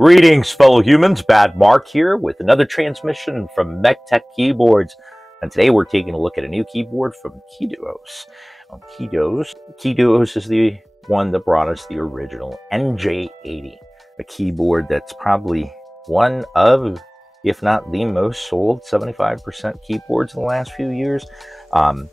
Greetings, fellow humans. Bad Mark here with another transmission from MechTech Keyboards. And today we're taking a look at a new keyboard from Keydous. On Keydous, Keydous is the one that brought us the original NJ80, a keyboard that's probably one of, if not the most sold 75% keyboards in the last few years. Um,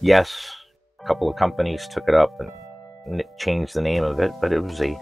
yes, a couple of companies took it up and changed the name of it, but it was a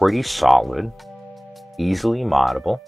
pretty solid, easily moddable,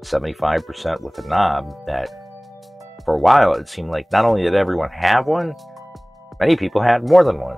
75% with a knob that for a while it seemed like not only did everyone have one, many people had more than one.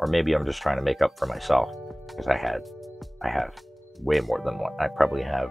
Or maybe I'm just trying to make up for myself because I had, I have way more than one. I probably have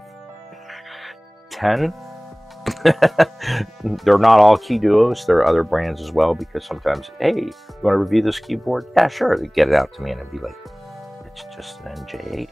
10 they're not all Keydous. There are other brands as well because sometimes, hey, you want to review this keyboard? Yeah, sure. They get it out to me and I'd be like, it's just an NJ80.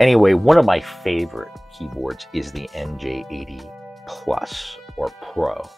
Anyway, one of my favorite keyboards is the NJ80 Plus or Pro.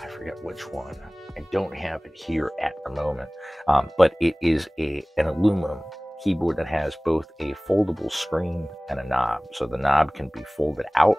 I forget which one. I don't have it here at the moment, um, but it is a an aluminum keyboard that has both a foldable screen and a knob. So the knob can be folded out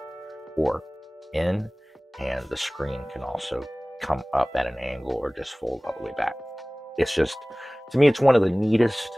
or in, and the screen can also come up at an angle or just fold all the way back. It's just, to me, it's one of the neatest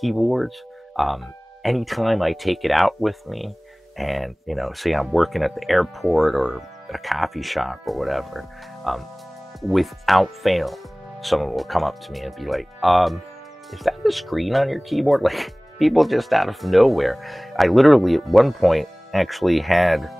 keyboards. Um, anytime I take it out with me and, you know, say I'm working at the airport or a coffee shop or whatever, um, without fail, someone will come up to me and be like, um, is that the screen on your keyboard? Like, people just out of nowhere. I literally, at one point, actually had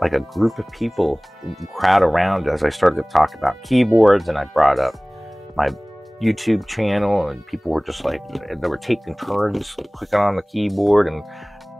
like a group of people crowd around as I started to talk about keyboards and I brought up my YouTube channel and people were just like, they were taking turns clicking on the keyboard and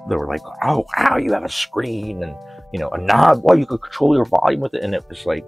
they were like, oh, wow, you have a screen and, you know, a knob. Well, you could control your volume with it. And it was like,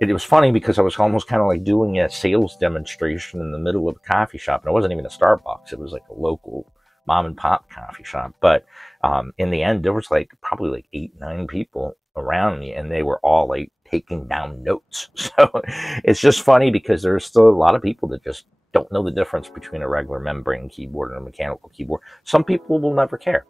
it, it was funny because I was almost kind of like doing a sales demonstration in the middle of a coffee shop. And it wasn't even a Starbucks. It was like a local mom and pop coffee shop. But um, in the end, there was like probably like eight, nine people around me, and they were all like taking down notes. So it's just funny because there's still a lot of people that just don't know the difference between a regular membrane keyboard and a mechanical keyboard. Some people will never care.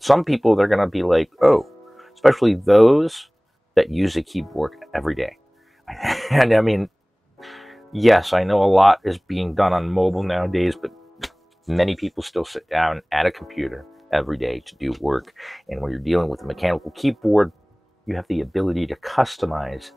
Some people, they're going to be like, oh, especially those that use a keyboard every day. and I mean, yes, I know a lot is being done on mobile nowadays, but Many people still sit down at a computer every day to do work. And when you're dealing with a mechanical keyboard, you have the ability to customize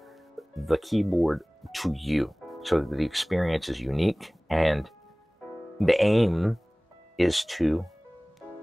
the keyboard to you so that the experience is unique. And the aim is to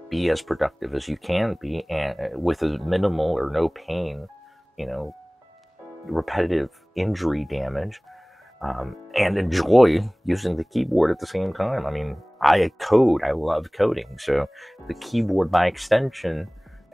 be as productive as you can be and uh, with minimal or no pain, you know, repetitive injury damage um, and enjoy using the keyboard at the same time. I mean, I code, I love coding. So the keyboard by extension,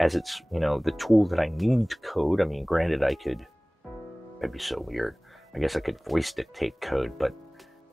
as it's, you know, the tool that I need to code. I mean, granted, I could, that'd be so weird. I guess I could voice dictate code, but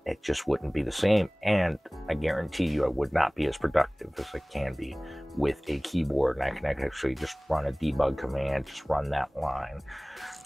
it just wouldn't be the same. And I guarantee you, I would not be as productive as I can be with a keyboard. And I can actually just run a debug command, just run that line,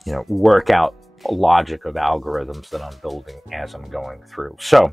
you know, work out logic of algorithms that I'm building as I'm going through. So,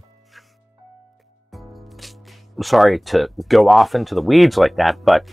I'm sorry to go off into the weeds like that, but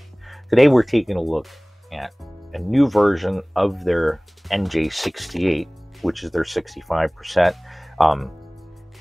today we're taking a look at a new version of their NJ68, which is their 65%. Um,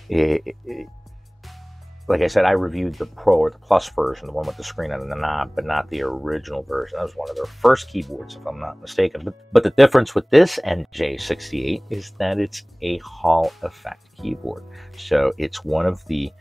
it, it, like I said, I reviewed the Pro or the Plus version, the one with the screen and the knob, but not the original version. That was one of their first keyboards, if I'm not mistaken. But, but the difference with this NJ68 is that it's a Hall effect keyboard. So it's one of the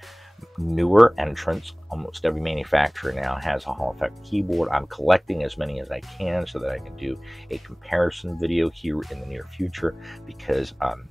newer entrants. Almost every manufacturer now has a Hall effect keyboard. I'm collecting as many as I can so that I can do a comparison video here in the near future because um,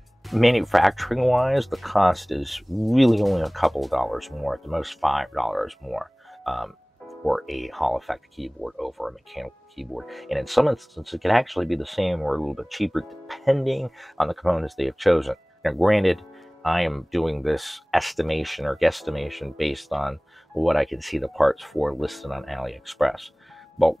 manufacturing wise, the cost is really only a couple of dollars more, at the most five dollars more um, for a Hall effect keyboard over a mechanical keyboard. And in some instances, it could actually be the same or a little bit cheaper depending on the components they have chosen. Now, granted, I am doing this estimation or guesstimation based on what I can see the parts for listed on AliExpress. Bulk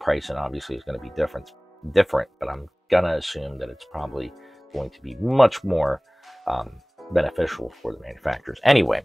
pricing obviously is going to be different, different, but I'm gonna assume that it's probably going to be much more um, beneficial for the manufacturers. Anyway,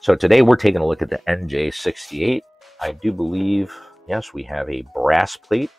So today we're taking a look at the NJ68. I do believe, yes, we have a brass plate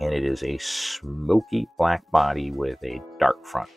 and it is a smoky black body with a dark front.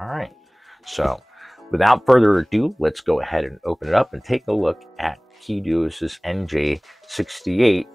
All right. So without further ado, let's go ahead and open it up and take a look at Keydous' NJ68.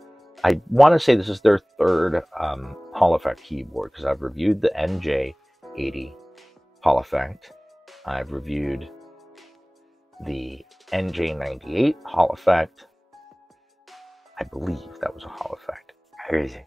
I want to say this is their third um, Hall Effect keyboard because I've reviewed the NJ80 Hall Effect. I've reviewed the NJ98 Hall Effect. I believe that was a Hall Effect. Crazy.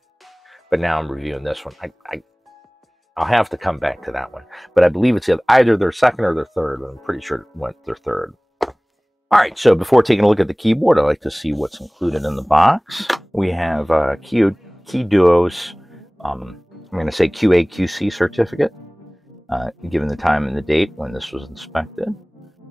But now I'm reviewing this one. I, I I'll have to come back to that one. But I believe it's either their second or their third. I'm pretty sure it went their third. All right, so before taking a look at the keyboard, I like to see what's included in the box. We have uh, Key, Keydous, um, I'm going to say QA QC certificate, uh, given the time and the date when this was inspected.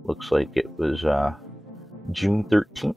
Looks like it was uh, June 13th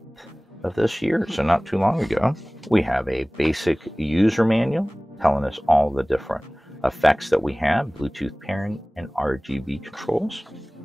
of this year, so not too long ago. We have a basic user manual telling us all the different effects that we have, Bluetooth pairing and RGB controls.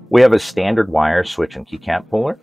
We have a standard wire switch and keycap puller.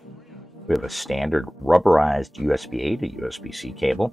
We have a standard rubberized USB-A to USB-C cable.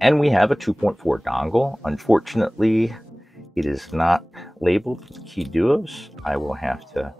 And we have a 2.4 dongle. Unfortunately, it is not labeled Keydous. I will have to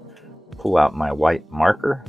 pull out my white marker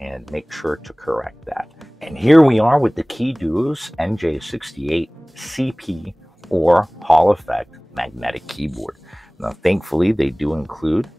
and make sure to correct that. And here we are with the Keydous NJ68 CP or Hall Effect magnetic keyboard. Now, thankfully, they do include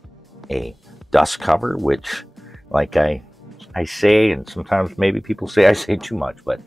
a dust cover, which, like I, I say, and sometimes maybe people say I say too much, but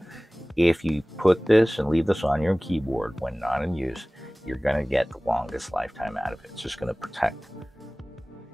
if you put this and leave this on your keyboard when not in use, you're going to get the longest lifetime out of it. It's just going to protect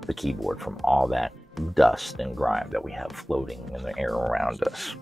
the keyboard from all that dust and grime that we have floating in the air around us.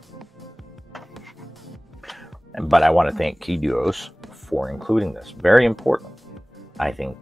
But I want to thank Keydous for including this. Very important. I think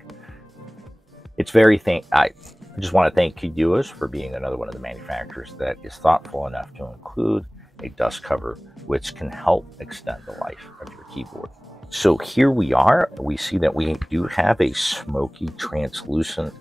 it's very thank. I just want to thank Keydous for being another one of the manufacturers that is thoughtful enough to include a dust cover, which can help extend the life of your keyboard. So here we are. We see that we do have a smoky, translucent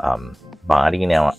um, body. Now,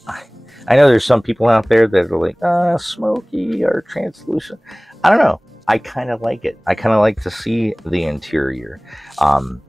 I know there's some people out there that are like, ah, smoky or translucent. I don't know. I kind of like it. I kind of like to see the interior. Um,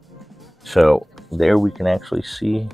so there we can actually see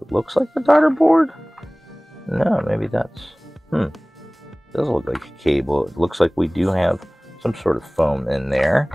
it looks like the daughter board. No, maybe that's, hmm. Does look like a cable. It looks like we do have some sort of foam in there.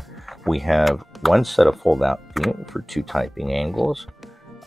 We have one set of fold-out feet for two typing angles.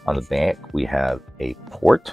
On the back, we have a port.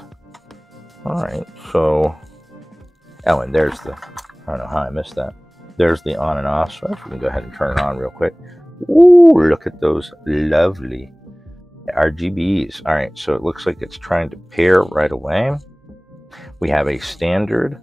All right, so, oh, and there's the, I don't know how I missed that. There's the on and off switch. We can go ahead and turn it on real quick. Ooh, look at those lovely RGBs. All right, so it looks like it's trying to pair right away. We have a standard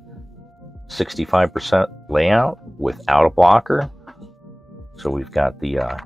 65% layout without a blocker. So we've got the uh,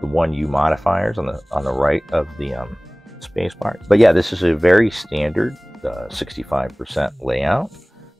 the one U modifiers on the on the right of the um, spacebar. But yeah, this is a very standard 65% uh, layout.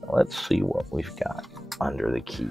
Let's see what we've got under the keys.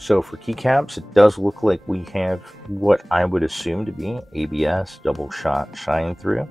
So for keycaps, it does look like we have what I would assume to be ABS double shot shine through.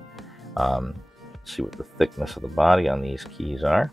Um, see what the thickness of the body on these keys are.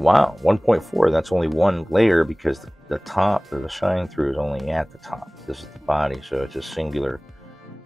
Wow, 1.4, that's only one layer because the, the top or the shine through is only at the top. This is the body, so it's a singular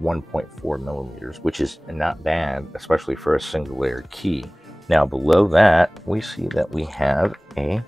1.4 millimeters, which is not bad, especially for a single layer key. Now below that, we see that we have a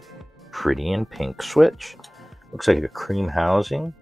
pretty and pink switch. Looks like a cream housing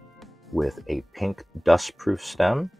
with a pink dustproof stem.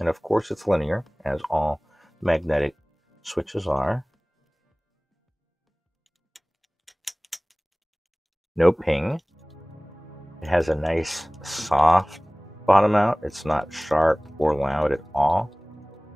And of course it's linear, as all magnetic switches are. No ping. It has a nice soft bottom out. It's not sharp or loud at all.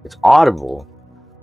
It's audible.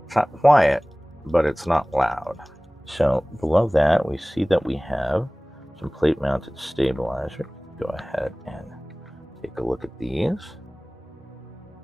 It's not quiet, but it's not loud. So below that, we see that we have some plate mounted stabilizer. Go ahead and take a look at these.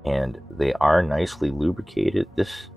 And they are nicely lubricated. This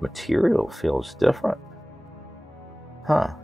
material feels different. Huh.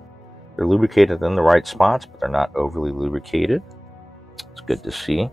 They're lubricated in the right spots, but they're not overly lubricated. It's good to see.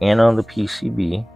And on the PCB,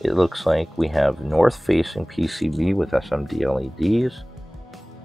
it looks like we have north-facing PCB with SMD LEDs.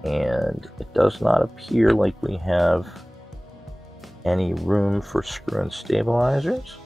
and it does not appear like we have any room for screw and stabilizers,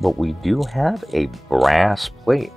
but we do have a brass plate.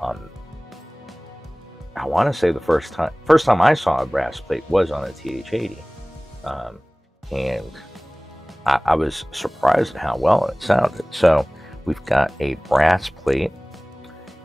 Um, I want to say the first time first time I saw a brass plate was on a TH80, um, and I, I was surprised at how well it sounded. So we've got a brass plate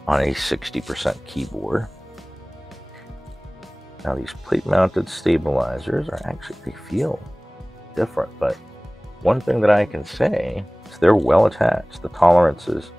on a 60% keyboard. Now these plate mounted stabilizers are actually, they feel different, but one thing that I can say is they're well attached. The tolerances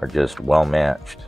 are just well matched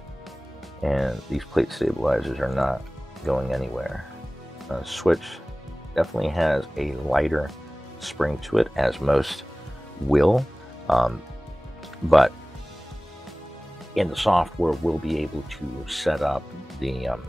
and these plate stabilizers are not going anywhere. Uh, Switch definitely has a lighter spring to it as most will, um, but in the software we'll be able to set up the um,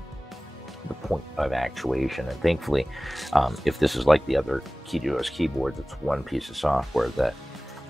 the point of actuation. And thankfully, um, if this is like the other Keydous keyboards, it's one piece of software that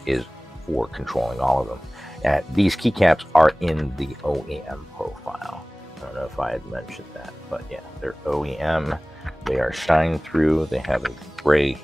is for controlling all of them. Uh, these keycaps are in the OEM profile. I don't know if I had mentioned that, but yeah, they're OEM. They are shine through. They have a gray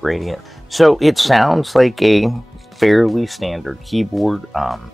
gradient. So it sounds like a fairly standard keyboard. Um,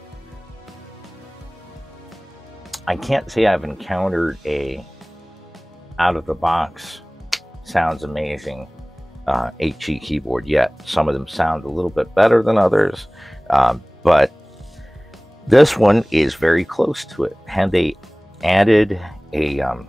I can't say I've encountered a out of the box sounds amazing uh, HE keyboard yet. Some of them sound a little bit better than others, um, but this one is very close to it. And they added a um,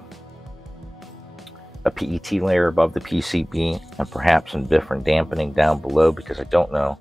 a PET layer above the PCB and perhaps some different dampening down below because I don't know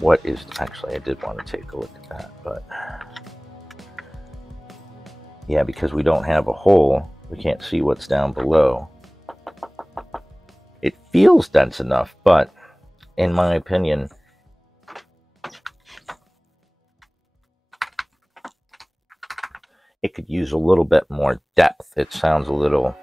what is actually I did want to take a look at that but yeah because we don't have a hole we can't see what's down below. It feels dense enough, but in my opinion, it could use a little bit more depth. It sounds a little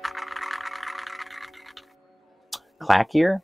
clackier.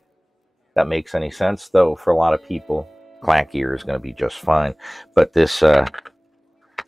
That makes any sense, though, for a lot of people, clackier is going to be just fine. But this uh,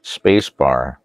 space bar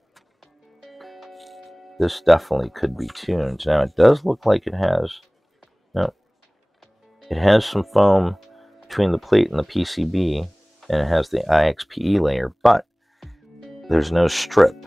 this definitely could be tuned. Now it does look like it has, no, it has some foam between the plate and the PCB, and it has the IXPE layer, but there's no strip.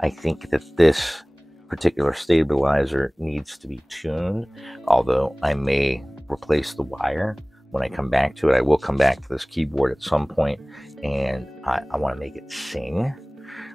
I think that this particular stabilizer needs to be tuned, although I may replace the wire when I come back to it. I will come back to this keyboard at some point, and I, I want to make it sing.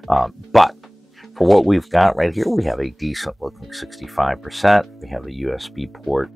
Um, but for what we've got right here, we have a decent looking 65%. We have a USB port.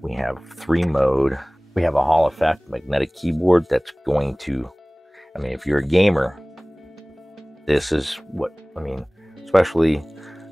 We have three mode. We have a Hall effect magnetic keyboard that's going to, I mean, if you're a gamer, this is what, I mean, especially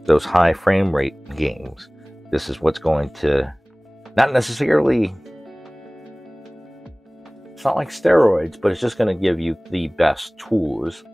those high frame rate games, this is what's going to, not necessarily, it's not like steroids, but it's just going to give you the best tools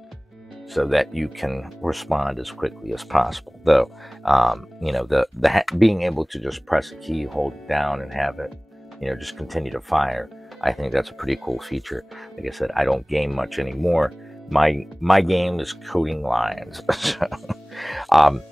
so that you can respond as quickly as possible. Though, um, you know, the the being able to just press a key, hold it down, and have it, you know, just continue to fire. I think that's a pretty cool feature. Like I said, I don't game much anymore. My my game is coding lines. so, um,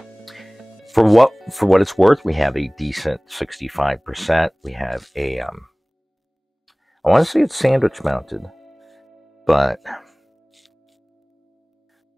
for what for what it's worth, we have a decent 65%. We have a um, I want to say it's sandwich mounted, but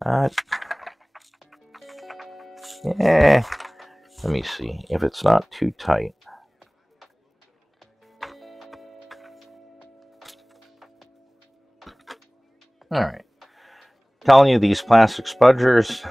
uh, yeah. Let me see. If it's not too tight. All right. Telling you these plastic spudgers,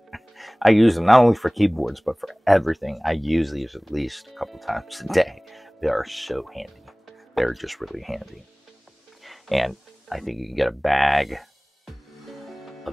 I use them not only for keyboards, but for everything. I use these at least a couple times a day. They are so handy. They're just really handy. And I think you can get a bag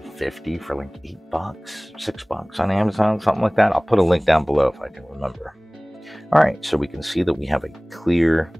50 for like eight bucks, six bucks on Amazon, something like that. I'll put a link down below if I can remember. All right, so we can see that we have a clear,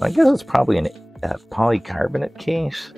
I guess it's probably an, a polycarbonate case.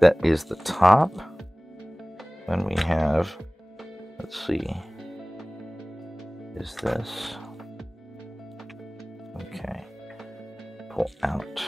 That is the top. Then we have, let's see, is this, okay, pull out.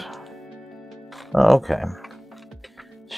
Okay.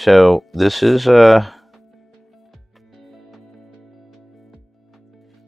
So this is a. Uh,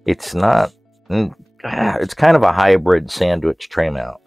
it's not it's kind of a hybrid sandwich tray mount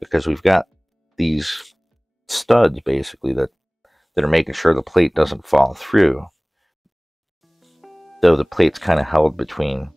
because we've got these studs basically that that are making sure the plate doesn't fall through. Though the plate's kind of held between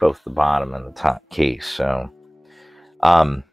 both the bottom and the top case. So, um,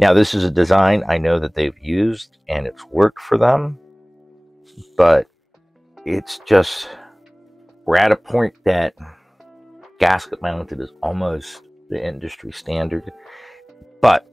now this is a design I know that they've used and it's worked for them, but it's just we're at a point that gasket mounted is almost the industry standard. But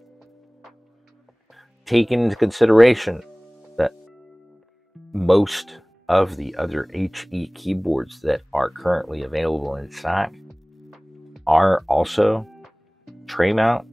taking into consideration that most of the other HE keyboards that are currently available in stock are also tray mount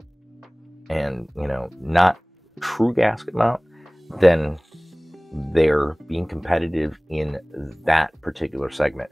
and you know not true gasket mount, then they're being competitive in that particular segment.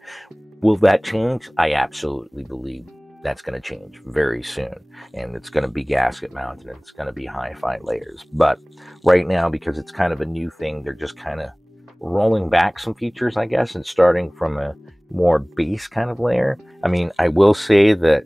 Will that change? I absolutely believe that's going to change very soon. And it's going to be gasket mounted and it's going to be hi fi layers. But right now, because it's kind of a new thing, they're just kind of rolling back some features, I guess, and starting from a more base kind of layer. I mean, I will say that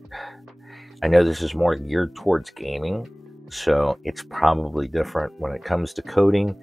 I know this is more geared towards gaming, so it's probably different when it comes to coding.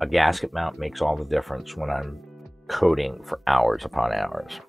A gasket mount makes all the difference when I'm coding for hours upon hours.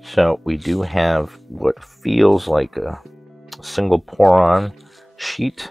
So we do have what feels like a single Poron sheet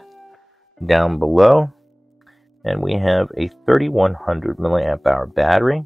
down below. And we have a 3100 milliamp hour battery.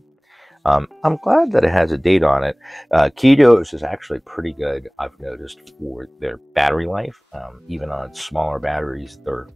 Um, I'm glad that it has a date on it. Uh, Keydous is actually pretty good, I've noticed, for their battery life. Um, even on smaller batteries, their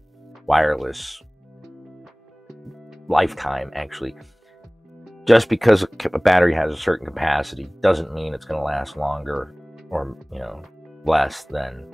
wireless lifetime actually. Just because a battery has a certain capacity doesn't mean it's going to last longer or you know less than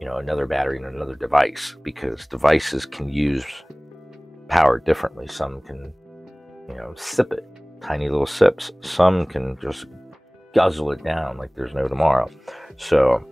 you know another battery in another device because devices can use power differently. Some can you know sip it tiny little sips. Some can just guzzle it down like there's no tomorrow. So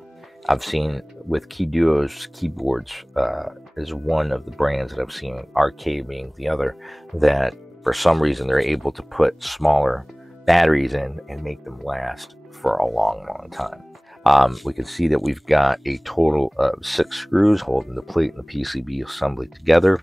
i've seen with Keydous keyboards uh, is one of the brands that i've seen arcade being the other that for some reason they're able to put smaller batteries in and make them last for a long, long time. Um, we can see that we've got a total of six screws holding the plate and the PCB assembly together.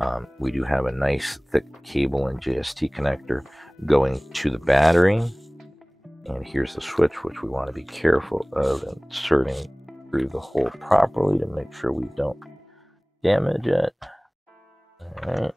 Um, we do have a nice thick cable and JST connector going to the battery. And here's the switch, which we want to be careful of inserting through the hole properly to make sure we don't damage it. All right.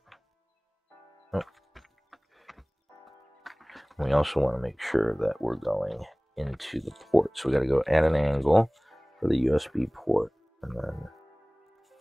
We also want to make sure that we're going into the port. So we got to go at an angle for the USB port. And then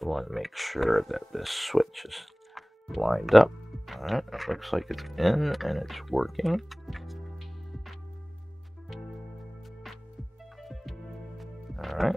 we want to make sure that this switch is lined up. All right, it looks like it's in and it's working. All right,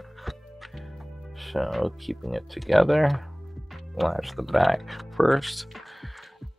so keeping it together, latch the back first,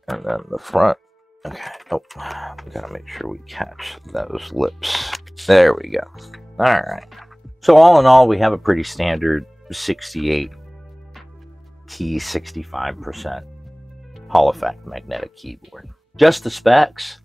and then the front Okay. Oh, we gotta make sure we catch those lips. There we go. All right. So all in all, we have a pretty standard 68 key, 65% Hall effect magnetic keyboard. Just the specs.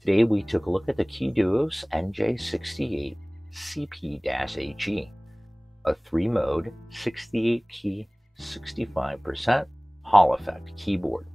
Today we took a look at the Keydous NJ68 CP-HE, a three-mode 68 key, 65% Hall effect keyboard.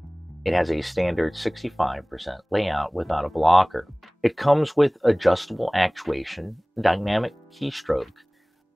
It has a standard 65% layout without a blocker. It comes with adjustable actuation, dynamic keystroke,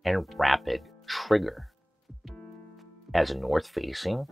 and rapid trigger. As a north-facing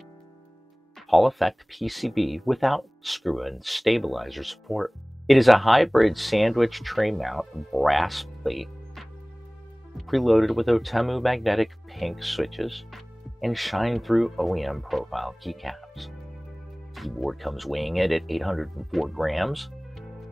Hall effect PCB without screw-in stabilizer support. It is a hybrid sandwich tray mount brass plate preloaded with Otemu magnetic pink switches and shine through OEM profile keycaps The keyboard comes weighing in at 804 grams,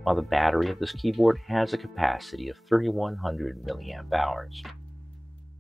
while the battery of this keyboard has a capacity of 3100 milliamp hours.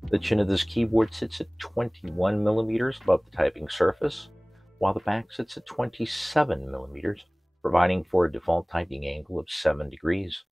The chin of this keyboard sits at 21 millimeters above the typing surface, while the back sits at 27 millimeters, providing for a default typing angle of 7 degrees.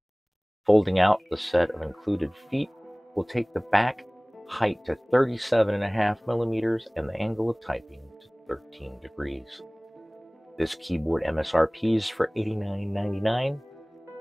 Folding out the set of included feet will take the back height to 37.5 millimeters and the angle of typing to 13 degrees. This keyboard MSRP is for $89.99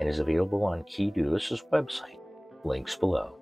and is available on Keydous' website. Links below.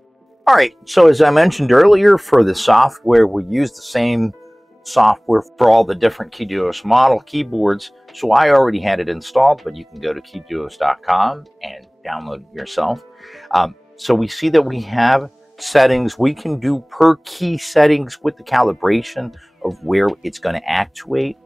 All right, so as I mentioned earlier, for the software, we use the same software for all the different Keydous model keyboards. So I already had it installed, but you can go to keydous.com and download it yourself. Um, so we see that we have settings. We can do per key settings with the calibration of where it's going to actuate,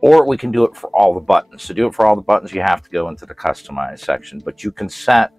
or we can do it for all the buttons. To do it for all the buttons, you have to go into the customize section, but you can set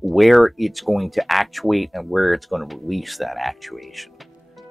where it's going to actuate and where it's going to release that actuation.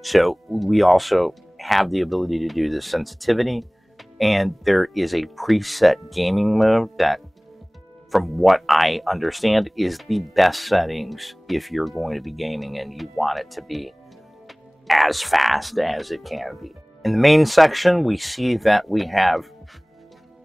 So we also have the ability to do the sensitivity and there is a preset gaming mode that from what I understand is the best settings if you're going to be gaming and you want it to be as fast as it can be. In the main section, we see that we have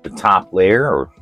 the top layer or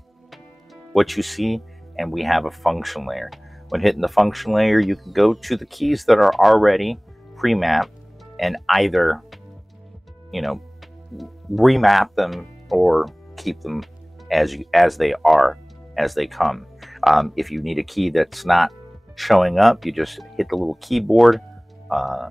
what you see, and we have a function layer. When hitting the function layer, you can go to the keys that are already pre-mapped and either you know, remap them or keep them as you, as they are, as they come. Um, if you need a key that's not showing up, you just hit the little keyboard uh,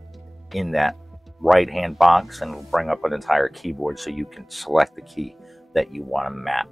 in that right hand box and it'll bring up an entire keyboard so you can select the key that you want to map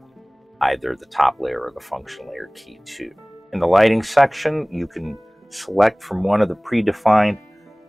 either the top layer or the function layer key to. In the lighting section, you can select from one of the predefined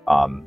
um,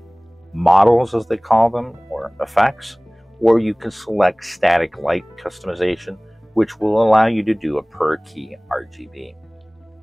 models, as they call them, or effects, or you can select static light customization, which will allow you to do a per key RGB.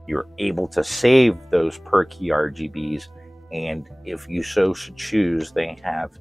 You're able to save those per key RGBs, and if you so choose, they have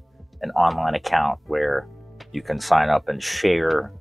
an online account where you can sign up and share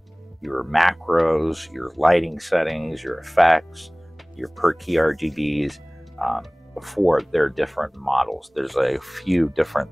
your macros, your lighting settings, your effects, your per key RGBs um, for their different models. There's a few different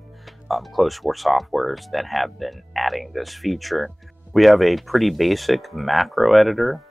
um, closed source softwares that have been adding this feature. We have a pretty basic macro editor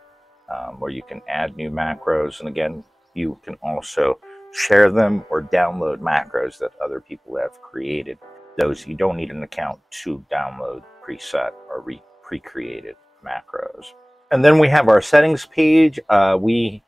um, where you can add new macros. And again, you can also share them or download macros that other people have created. Those you don't need an account to download preset or pre-created macros. And then we have our settings page. Uh, we,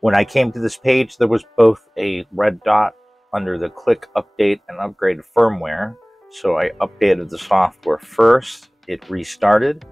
when I came to this page, there was both a red dot under the click update and upgrade firmware. So I updated the software first, it restarted,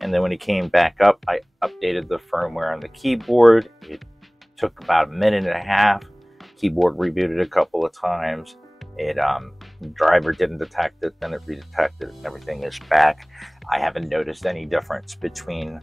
and then when it came back up, I updated the firmware on the keyboard. It took about a minute and a half. Keyboard rebooted a couple of times. It um, driver didn't detect it, then it redetected it, everything is back. I haven't noticed any difference between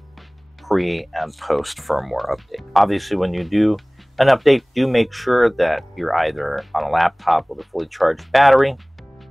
pre and post firmware update. Obviously, when you do an update, do make sure that you're either on a laptop with a fully charged battery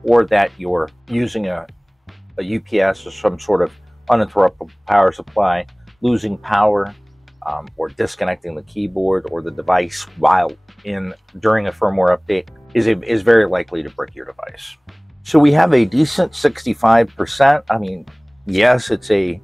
or that you're using a, a UPS or some sort of uninterruptible power supply, losing power um, or disconnecting the keyboard or the device while in during a firmware update is, a, is very likely to break your device. So we have a decent 65%. I mean, yes, it's a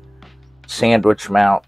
sandwich mount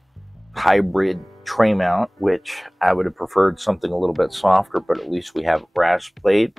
hybrid tray mount, which I would have preferred something a little bit softer, but at least we have a brass plate.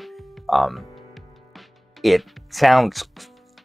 Um, it sounds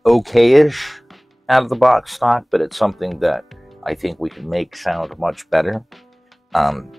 okay-ish out of the box stock, but it's something that I think we can make sound much better. Um,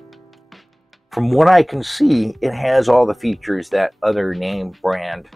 from what I can see, it has all the features that other name brand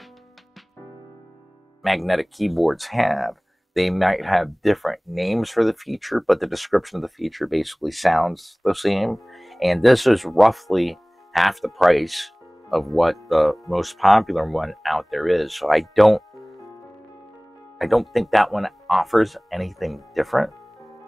magnetic keyboards have. They might have different names for the feature, but the description of the feature basically sounds the same. And this is roughly half the price of what the most popular one out there is. So I don't I don't think that one offers anything different.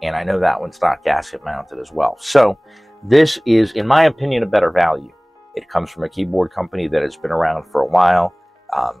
And I know that one's not gasket mounted as well. So this is, in my opinion, a better value. It comes from a keyboard company that has been around for a while. Um,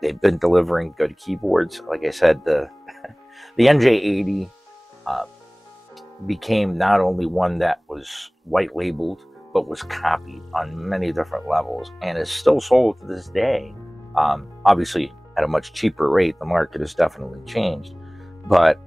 they've been delivering good keyboards. Like I said, the the NJ80 uh, became not only one that was white labeled, but was copied on many different levels and is still sold to this day. Um, obviously, at a much cheaper rate. The market has definitely changed, but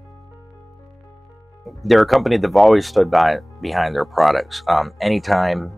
they're a company that've always stood by behind their products. Um, anytime,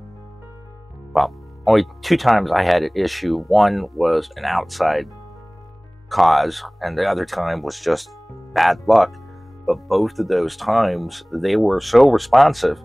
well, only two times I had an issue. One was an outside cause, and the other time was just bad luck. But both of those times, they were so responsive.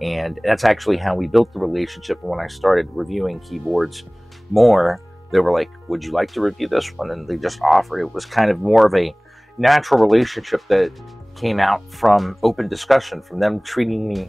And that's actually how we built the relationship when I started reviewing keyboards more they were like, "Would you like to review this one?" And they just offered. It was kind of more of a natural relationship that came out from open discussion, from them treating me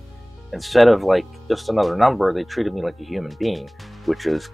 instead of like just another number. They treated me like a human being, which has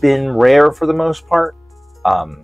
been rare for the most part. Um,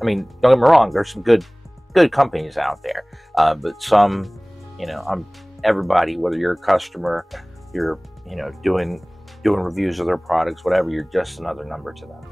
I mean, don't get me wrong. There's some good good companies out there, uh, but some, you know, I'm everybody. Whether you're a customer, you're you know doing doing reviews of their products, whatever. You're just another number to them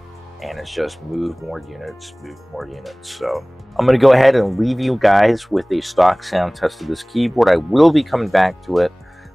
and it's just move more units, move more units. So I'm going to go ahead and leave you guys with a stock sound test of this keyboard. I will be coming back to it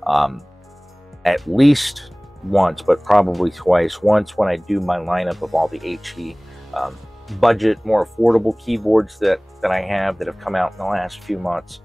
um, at least once, but probably twice. Once when I do my lineup of all the HE um, budget, more affordable keyboards that, that I have that have come out in the last few months.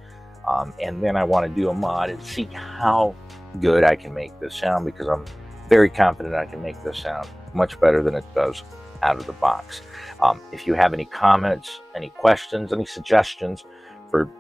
Um, and then I want to do a mod and see how good I can make this sound because I'm very confident I can make this sound much better than it does out of the box. Um, if you have any comments, any questions, any suggestions for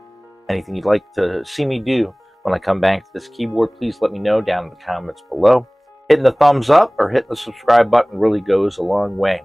anything you'd like to see me do when I come back to this keyboard, please let me know down in the comments below. Hitting the thumbs up or hitting the subscribe button really goes a long way.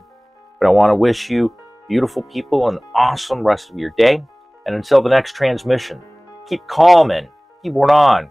But I want to wish you beautiful people an awesome rest of your day. And until the next transmission, keep calm and keyboard on.